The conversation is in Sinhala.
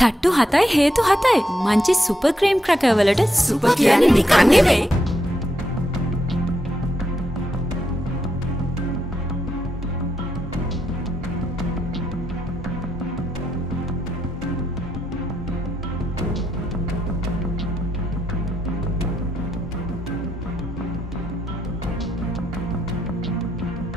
තට්ටු හතයි හේතු හතයි. මංචි සුප ක්‍රීම් ක්‍රකවලට සුප කියන්නේ නිකන්